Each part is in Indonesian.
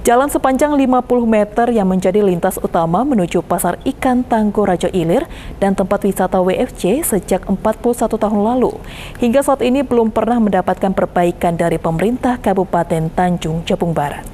Jalan sepanjang 50 meter yang menjadi lintas utama menuju Pasar Ikan Tanggo Rajo Ilir dan tempat wisata WFC sejak 41 tahun lalu. Hingga saat ini belum pernah mendapatkan perbaikan dari pemerintah Kabupaten Tanjung Jabung Barat.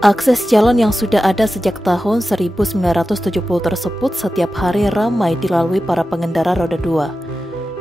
Akses jalan yang sudah ada sejak tahun 1970 tersebut setiap hari ramai dilalui para pengendara roda dua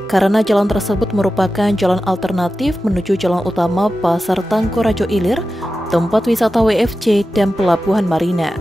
karena jalan tersebut merupakan jalan alternatif menuju jalan utama Pasar Tangko Rajo Ilir, tempat wisata WFC dan pelabuhan Marina.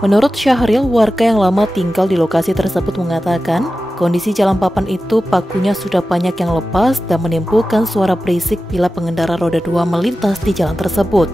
Menurut Syahril, warga yang lama tinggal di lokasi tersebut mengatakan, kondisi jalan papan itu pakunya sudah banyak yang lepas dan menimbulkan suara berisik bila pengendara roda dua melintas di jalan tersebut.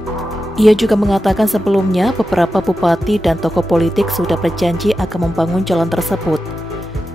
Ia juga mengatakan sebelumnya beberapa bupati dan tokoh politik sudah berjanji akan membangun jalan tersebut.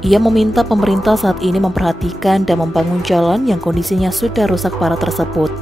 Ia meminta pemerintah saat ini memperhatikan dan membangun jalan yang kondisinya sudah rusak parah tersebut.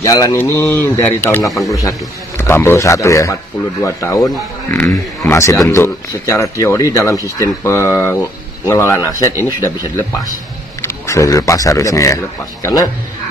Jalan ini dari tahun 81. 81 ya? 42 tahun. Hmm, masih bentuk. Secara teori dalam sistem pengelolaan aset ini sudah bisa dilepas. Sudah dilepas harusnya sudah ya? Dilepas. Karena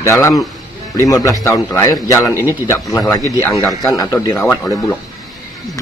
dalam 15 tahun terakhir jalan ini tidak pernah lagi dianggarkan atau dirawat oleh Bulog.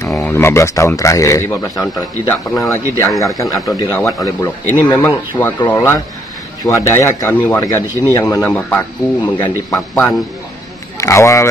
Oh, 15 tahun terakhir ya? 15 tahun terakhir. Tidak pernah lagi dianggarkan atau dirawat oleh Bulog. Ini memang swakelola, swadaya kami warga di sini yang menambah paku, mengganti papan. Awal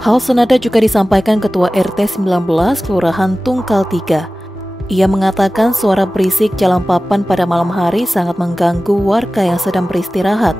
Hal senada juga disampaikan Ketua RT 19 Kelurahan Tungkal 3. Ia mengatakan suara berisik jalan papan pada malam hari sangat mengganggu warga yang sedang beristirahat,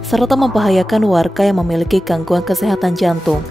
serta membahayakan warga yang memiliki gangguan kesehatan jantung.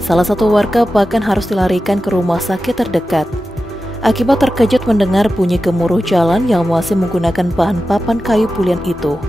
Salah satu warga bahkan harus dilarikan ke rumah sakit terdekat. Akibat terkejut mendengar bunyi gemuruh jalan yang masih menggunakan bahan papan kayu pulian itu.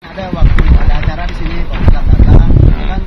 Ada waktu ada acara di sini Pak datang, kan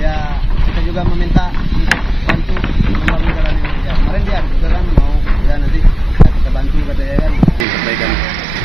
ya kita juga meminta untuk bantu membangun jalan ini. Ya, kemarin dia juga kan mau ya nanti ya, kita bantu katanya kan perbaikan.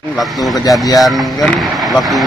Waktu kejadian kan waktu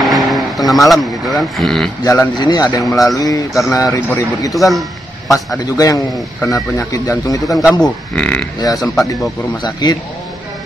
tengah malam gitu kan hmm. jalan di sini ada yang melalui karena ribut-ribut gitu kan pas ada juga yang kena penyakit jantung itu kan kambuh hmm. ya sempat dibawa ke rumah sakit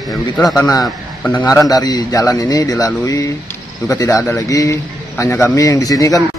ya begitulah karena pendengaran dari jalan ini dilalui juga tidak ada lagi hanya kami yang di sini kan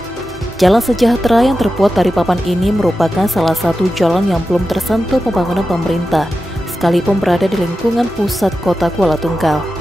Jalan sejahtera yang terbuat dari papan ini merupakan salah satu jalan yang belum tersentuh pembangunan pemerintah, sekalipun berada di lingkungan pusat kota Kuala Tunggal.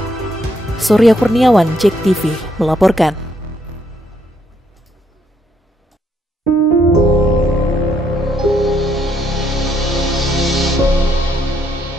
Surya Kurniawan, JEK TV, melaporkan.